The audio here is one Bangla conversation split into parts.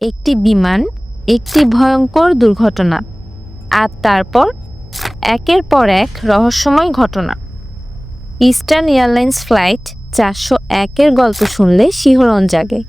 একটি বিমান, একটি ভয়ঙ্কর দুর্ঘটনা, আর তারপর একের পর এক রহস্যময় ঘটনা। ইস্টার্ন এয়ারলাইন্স ফ্লাইট চারশো একের গল্প শুনলে শিহরণ জাগে।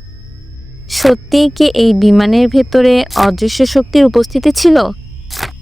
সত্যিই কি এই বিমানের ভেতরে অদৃশ্য শক্তির উপস্থিতি ছিল?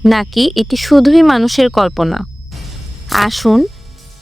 নাকি এটি শুধুই মানুষের কল্পনা? আসুন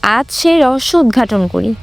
আজ সেই রহস্য উদ্ঘাটন করি।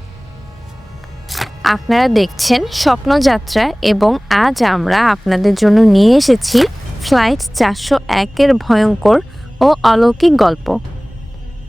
আপনারা দেখছেন স্বপ্নযাত্রা এবং আজ আমরা আপনাদের জন্য নিয়ে এসেছি ফ্লাইট চারশো একের ভয়ঙ্কর ও অলৌকিক গল্প।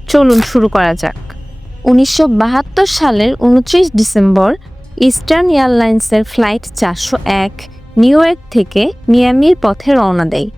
চলুন শুরু করা যাক। উনিশশো বাহাত্তর সালের উনত্রিশ ডিসেম্বর ইস্টার্ন এয়ারলাইন্সের ফ্লাইট চারশো এক নিউ ইয়র্ক থেকে মিয়ামির পথে রওনা দেয়।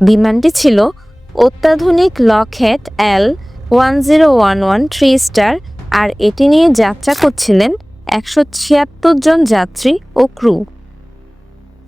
বিমানটি ছিল অত্যাধুনিক Lockheed L one zero one one tri star আর এটি নিয়ে যাত্রা করছিলেন একশো ছিয়াত্তর জন যাত্রী ও ক্রু।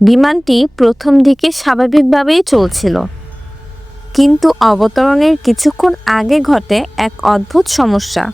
বিমানটি প্রথম দিকে স্বাভাবিকভাবেই চলছিল। কিন্তু অবতরণের কিছুক্ষণ আগে ঘটে এক অদ্ভুত সমস্যা।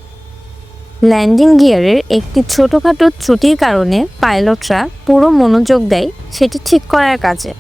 ল্যান্ডিং গিয়ারের একটি ছোটোখাটো ত্রুটির কারণে পাইলটরা পুরো মনোযোগ দেয় সেটি ঠিক করার কাজে।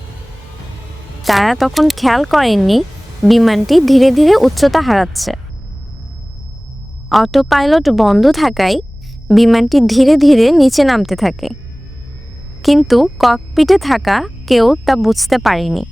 তারা তখন খেয়াল করেননি বিমানটি ধীরে ধীরে উচ্চতা হারাচ্ছে। অটো পাইলট বন্ধ থাকায় বিমানটি ধীরে ধীরে নিচে নামতে থাকে। কিন্তু ককপিটে থাকা কেউ তা বুঝতে পারেনি।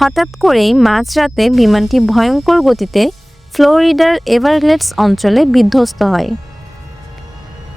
হঠাৎ করেই মাঝরাতে বিমানটি ভয়ঙ্কর গতিতে ফ্লোরিডার এভারলেটস অঞ্চলে বিধ্বস্ত হয়।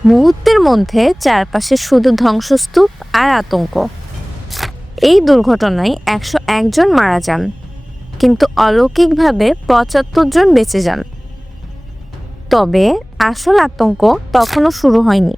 মুহূর্তের মধ্যে চারপাশে শুধু ধ্বংসস্তূপ আর আতঙ্ক। এই দুর্ঘটনায় একশো একজন মারা যান, কিন্তু অলৌকিকভাবে পঁচাত্তর জন বেঁচে যান। তবে আসল আতঙ্ক তখনও শুরু হয়নি।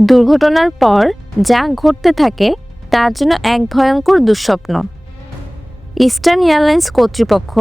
দুর্ঘটনার পর যা ঘটতে থাকে তার জন্য এক ভয়ঙ্কর দুঃস্বপ্ন। ইস্টার্ন এয়ারলাইন্স কর্তৃপক্ষ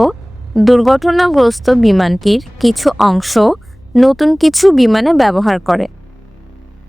দুর্ঘটনাগ্রস্ত বিমানটির কিছু অংশ নতুন কিছু বিমানে ব্যবহার করে।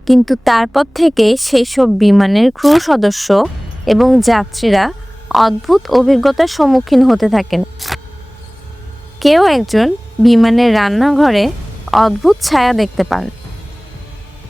কিন্তু তারপর থেকে সেই সব বিমানের ক্রু সদস্য এবং যাত্রীরা অদ্ভুত অভিজ্ঞতার সম্মুখীন হতে থাকেন। কেউ একজন বিমানের রান্নাঘরে অদ্ভুত ছায়া দেখতে পান।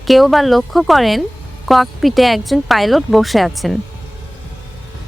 কেউ বা লক্ষ্য করেন, ককপিটে একজন পাইলট বসে আছেন।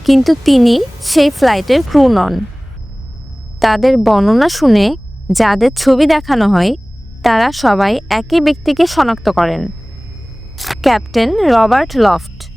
কিন্তু তিনি সেই ফ্লাইটের ক্রু নন। তাদের বর্ণনা শুনে যাদের ছবি দেখানো হয়, তারা সবাই একই ব্যক্তিকে শনাক্ত করেন। ক্যাপ্টেন রবার্ট লফট,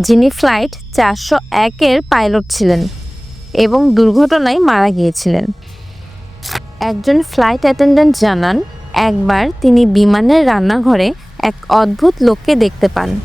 যিনি ফ্লাইট চারশো একের পাইলট ছিলেন এবং দুর্ঘটনায় মারা গিয়েছিলেন। একজন ফ্লাইট অ্যাটেন্ডেন্ট জানান একবার তিনি বিমানের রান্নাঘরে এক অদ্ভুত লোককে দেখতে পান।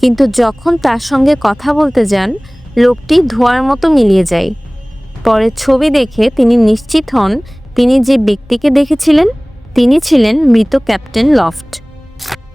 কিন্তু যখন তার সঙ্গে কথা বলতে যান, লোকটি ধোঁয়ার মতো মিলিয়ে যায়। পরে ছবি দেখে তিনি নিশ্চিত হন, তিনি যে ব্যক্তিকে দেখেছিলেন, তিনি ছিলেন মৃত ক্যাপ্টেন লফট।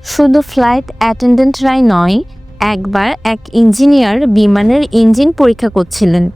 শুধু ফ্লাইট অ্যাটেন্ডেন্টরাই নয়, একবার এক ইঞ্জিনিয়ার বিমানের ইঞ্জিন পরীক্ষা করছিলেন।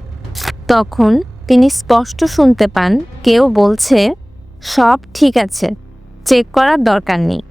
তখন তিনি স্পষ্ট শুনতে পান, কেউ বলছে, সব ঠিক আছে। চেক করার দরকার নেই।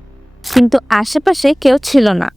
কিন্তু আশেপাশে কেউ ছিল না।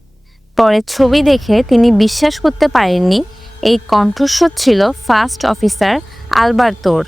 পরে ছবি দেখে তিনি বিশ্বাস করতে পারেননি, এই কণ্ঠস্বর ছিল ফার্স্ট অফিসার আলবার্তোর,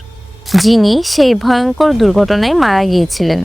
যিনি সেই ভয়ঙ্কর দুর্ঘটনায় মারা গিয়েছিলেন।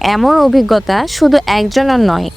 এমন অভিজ্ঞতা শুধু একজনের নয়,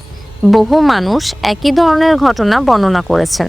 বহু মানুষ একই ধরনের ঘটনা বর্ণনা করেছেন।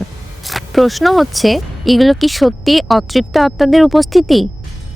প্রশ্ন হচ্ছে, এগুলো কি সত্যি অতৃপ্ত আত্মাদের উপস্থিতি?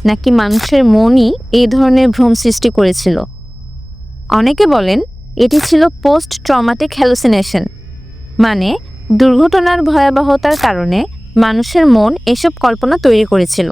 নাকি মানুষের মনই এই ধরনের ভ্রম সৃষ্টি করেছিল? অনেকে বলেন এটি ছিল পোস্ট ট্রমাটিক হ্যালুসিনেশন মানে দুর্ঘটনার ভয়াবহতার কারণে মানুষের মন এসব কল্পনা তৈরি করেছিল।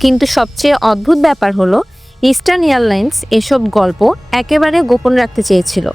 কিন্তু সবচেয়ে অদ্ভুত ব্যাপার হলো ইস্টার্ন এয়ারলাইন্স এসব গল্প একেবারে গোপন রাখতে চেয়েছিল।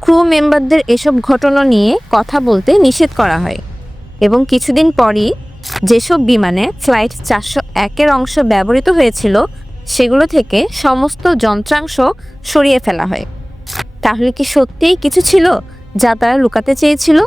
ক্রু মেম্বারদের এসব ঘটনা নিয়ে কথা বলতে নিষেধ করা হয় এবং কিছুদিন পরই যেসব বিমানে ফ্লাইট চারশো একের অংশ ব্যবহৃত হয়েছিল সেগুলো থেকে সমস্ত যন্ত্রাংশ সরিয়ে ফেলা হয়। তাহলে কি সত্যিই কিছু ছিল যা তারা লুকাতে চেয়েছিল?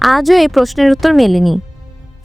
আজও এই প্রশ্নের উত্তর মেলেনি।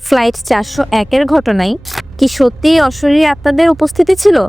ফ্লাইট চারশো একের ঘটনায় কি সত্যিই অশরীরী আত্মাদের উপস্থিতি ছিল?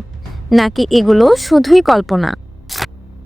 নাকি এগুলো শুধুই কল্পনা?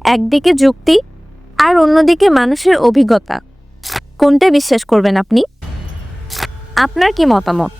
একদিকে যুক্তি আর অন্যদিকে মানুষের অভিজ্ঞতা। কোনটা বিশ্বাস করবেন আপনি? আপনার কি মতামত?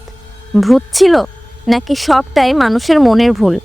ভূত ছিল নাকি সবটাই মানুষের মনের ভুল?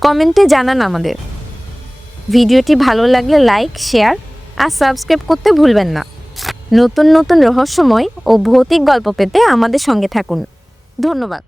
কমেন্টে জানান আমাদের। ভিডিওটি ভালো লাগলে লাইক, শেয়ার আর সাবস্ক্রাইব করতে ভুলবেন না। নতুন নতুন রহস্যময় ও ভৌতিক গল্প পেতে আমাদের সঙ্গে থাকুন। ধন্যবাদ।